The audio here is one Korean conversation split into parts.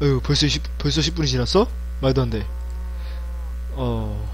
어휴 벌써 10, 벌써 10분이 지났어? 말도 안 돼. 어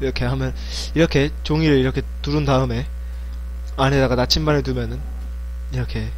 이렇게 하면 이렇게 종이를 이렇게 두른 다음에 안에다가 나침반을 두면은 이렇게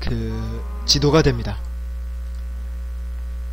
그 지도가 됩니다.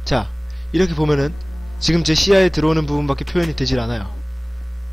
자 이렇게 보면은 지금 제 시야에 들어오는 부분밖에 표현이 되질 않아요.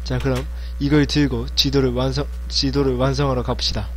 자 그럼 이걸 들고 지도를 완성 지도를 완성하러 가봅시다.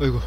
어이구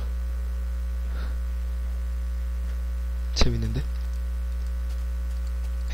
재밌는데?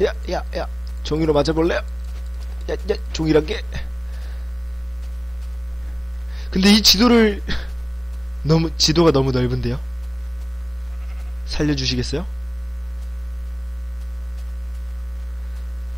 야, 야, 야, 종이로 맞아볼래요? 야, 야, 종이란 게. 근데 이 지도를 너무 지도가 너무 넓은데요? 살려주시겠어요?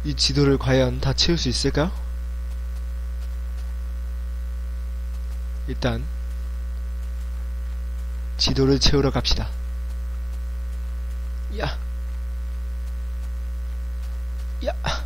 이 지도를 과연 다 채울 수 있을까요? 일단 지도를 채우러 갑시다. 야, 야, 아.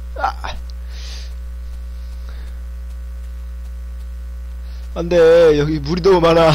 안 돼. 여기 물이 너무 많아.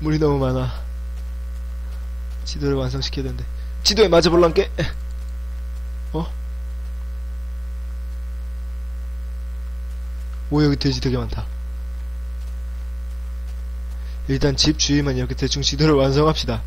물이 너무 많아. 지도를 완성시켜야 되는데. 지도에 맞아볼란게? 어? 오, 여기 돼지 되게 많다. 일단 집 주위만 이렇게 대충 지도를 완성합시다.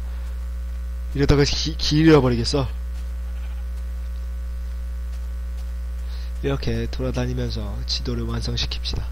이러다가 기, 길 잃어버리겠어. 이렇게 돌아다니면서 지도를 완성시킵시다.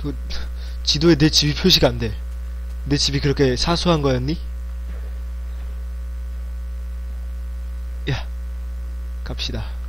이거 지도에 내 집이 표시가 안 돼. 내 집이 그렇게 사소한 거였니? 야, 갑시다.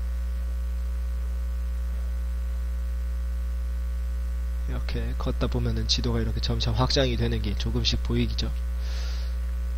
이렇게 걷다 보면은 지도가 이렇게 점점 확장이 되는 게 조금씩 보이기죠.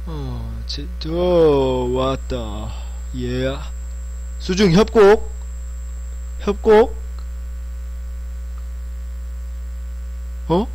어, 지도 왔다. 예. 수중 협곡. 협곡. 어?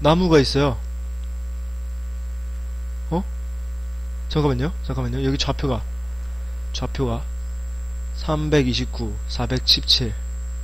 나무가 있어요. 어? 잠깐만요. 잠깐만요. 여기 좌표가 좌표가 329, 417,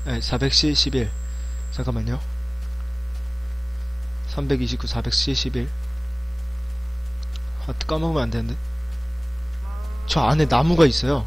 아니 471. 잠깐만요. 329, 471. 아, 까먹으면 안 되는데. 저 안에 나무가 있어요.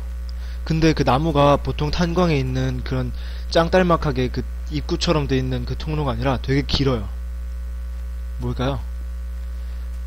근데 그 나무가 보통 탄광에 있는 그런 짱딸막하게 그 입구처럼 돼 있는 그 통로가 아니라 되게 길어요. 뭘까요?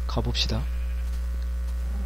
가봅시다.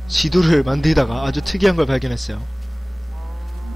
지도를 만들다가 아주 특이한 걸 발견했어요.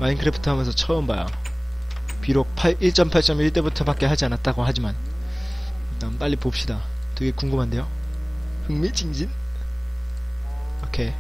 마인크래프트 하면서 처음 봐요. 비록 1.8.1 때부터 밖에 하지 않았다고 하지만 일단 빨리 봅시다. 되게 궁금한데요? 흥미진진? 오케이.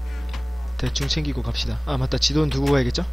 대충 챙기고 갑시다. 아 맞다 지도는 두고 가야겠죠?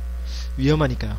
위험하니까요.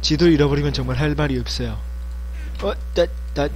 지도를 잃어버리면 정말 할 말이 없어요. 어, 따, 따.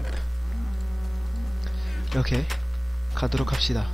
이렇게 가도록 합시다.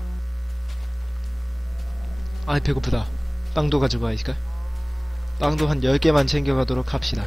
아 배고프다. 빵도 가지고 가야지까? 빵도 한 10개만 챙겨가도록 합시다.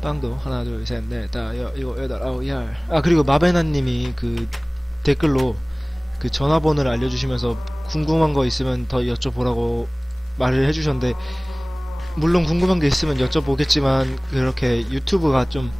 빵도 하나 둘 셋 넷 다 여, 일곱 여덟 아홉 열 아 그리고 마베나님이 그 댓글로 그 전화번호를 알려주시면서 궁금한 거 있으면 더 여쭤보라고 말을 해주셨는데 물론 궁금한 게 있으면 여쭤보겠지만 그렇게 유튜브가 좀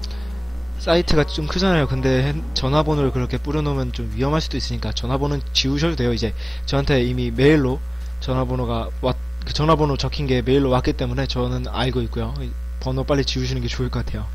사이트가 좀 크잖아요. 근데 전화번호를 그렇게 뿌려놓으면 좀 위험할 수도 있으니까 전화번호는 지우셔도 돼요. 이제 저한테 이미 메일로 전화번호가 왔, 그 전화번호 적힌 게 메일로 왔기 때문에 저는 알고 있고요. 번호 빨리 지우시는 게 좋을 것 같아요.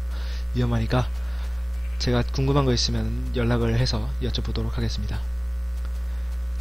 위험하니까 제가 궁금한 거 있으면 연락을 해서 여쭤보도록 하겠습니다.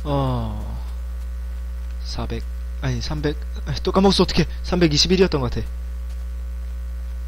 어... 400 아니 300 아니, 또 까먹었어. 어떻게 321이었던 것 같아.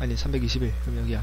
아니 321 그럼 여기야.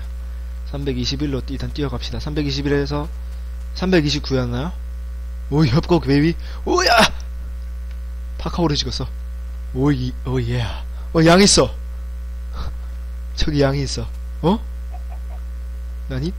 321로 일단 뛰어갑시다. 321에서 329였나요? 오 협곡 베이비. 오야! 파카오를 찍었어. 오이 오예. 어 양 있어 저기 양이 있어. 어? 나니?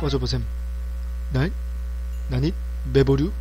꺼져보셈. 나 나니? 메보류?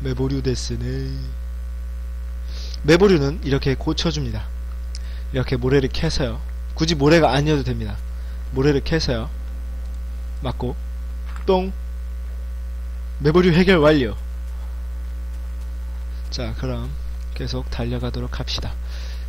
메보류 데스네 메보류는 이렇게 고쳐줍니다. 이렇게 모래를 캐서요. 굳이 모래가 아니어도 됩니다. 모래를 캐서요. 맞고. 똥. 메보류 해결 완료. 자 그럼 계속 달려가도록 합시다.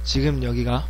지금 여기가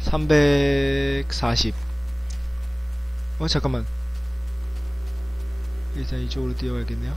340 어 잠깐만. 일단 이쪽으로 뛰어가야겠네요.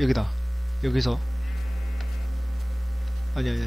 여기다. 여기서. 아니 아니.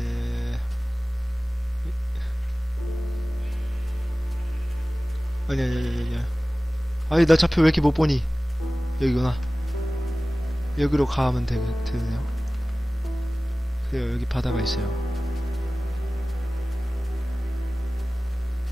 아니 아니 아니 아니 아니. 아니 나 좌표 왜 이렇게 못 보니? 여기구나. 여기로 가면 되, 되네요. 그래요 여기 바다가 있어요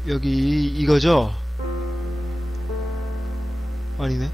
여기 이- 이거죠? 아니네.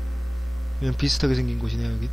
그냥 비슷하게 생긴 곳이네 여기.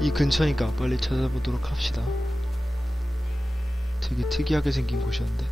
이 근처니까 빨리 찾아보도록 합시다. 되게 특이하게 생긴 곳이었는데.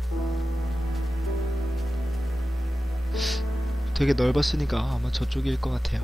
되게 넓었으니까 아마 저쪽일 것 같아요.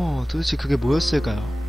어 도대체 그게 뭐였을까요?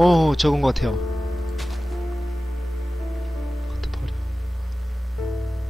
어 저건 것 같아요.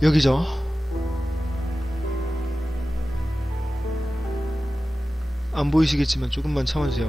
여기죠? 안 보이시겠지만 조금만 참아주세요.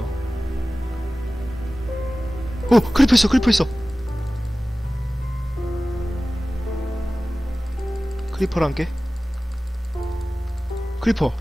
어 크리퍼 있어 크리퍼 있어. 크리퍼랑 게? 크리퍼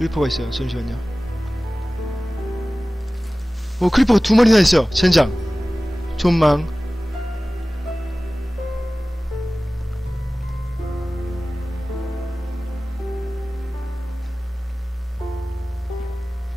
크리퍼가 있어요 잠시만요. 어 크리퍼가 두 마리나 있어요 젠장. 존망.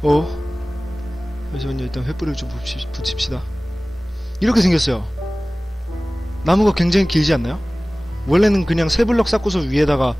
어? 잠시만요 일단 횃불을 좀 붙입시다. 이렇게 생겼어요. 나무가 굉장히 길지 않나요? 원래는 그냥 세 블럭 쌓고서 위에다가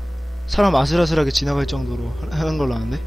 사람 아슬아슬하게 지나갈 정도로 하- 하는 걸로 아는데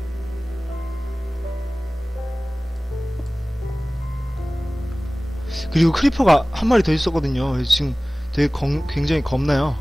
그리고 크리퍼가 한 마리 더 있었거든요. 지금 되게 검, 굉장히 겁나요.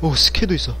오, 스케도 있어.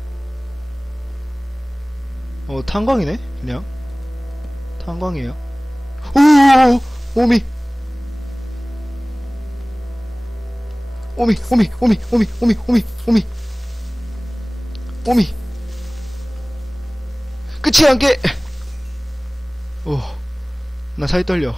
어, 탄광이네? 그냥. 탄광이에요. 오오오! 오미! 오미, 오미, 오미, 오미, 오미, 오미, 오미! 오미! 끝이 안게! 오. 나 사이 떨려.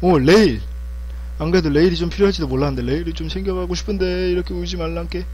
오 레일. 안 그래도 레일이 좀 필요할지도 몰랐는데 레일이 좀 챙겨가고 싶은데 이렇게 울지 말란게.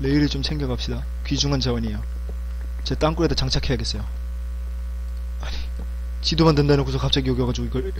레일을 좀 챙겨갑시다. 귀중한 자원이에요. 제 땅굴에다 장착해야겠어요. 아니 지도만 된다 놓고서 갑자기 여기 와가지고 이걸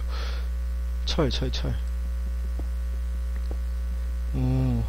철 철, 철. 오.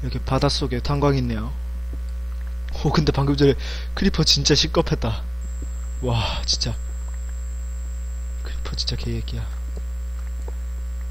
이렇게 바닷속에 탄광이 있네요. 오 근데 방금 전에 크리퍼 진짜 시겁했다 와 진짜. 크리퍼 진짜 개얘기야.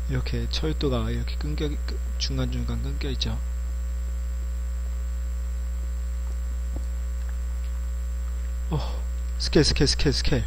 이렇게 철도가 이렇게 끊겨 끄- 중간중간 끊겨있죠. 어 스케일 스케일 스케일 스케일.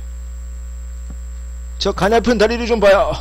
저 가냘픈 다리를 좀 봐요.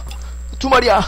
두 마리야.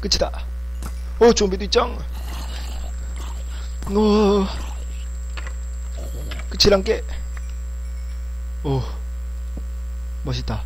끝이다. 어 좀비도 있짱 어 끝이란 게 오, 멋있다.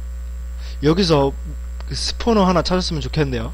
여기서 그 스포너 하나 찾았으면 좋겠는데요.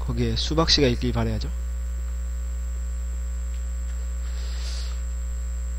거기에 수박씨가 있길 바라야죠.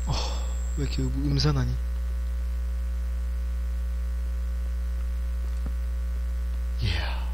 어, 왜 이렇게 음- 음산하니? 이야.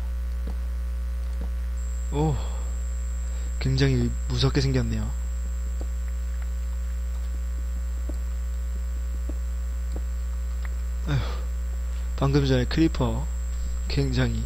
오, 굉장히 무섭게 생겼네요. 방금 전에 크리퍼 굉장히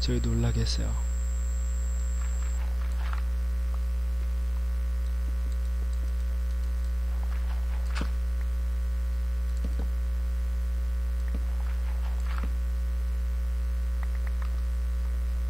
저를 놀라게 했어요.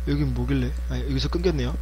여긴 뭐길래? 아 여기서 끊겼네요.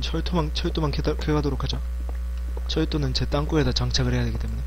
철도만 철도만 캐가도록 하죠. 철도는 제 땅굴에다 장착을 해야 되기 때문에.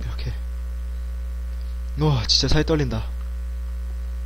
이렇게. 와 진짜 살이 떨린다.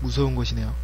무서운 곳이네요.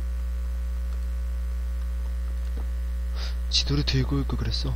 지도를 들고 올 걸 그랬어.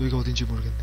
여기가 어딘지 모르겠네.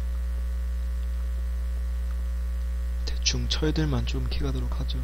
대충 철들만 좀 캐가도록 하죠.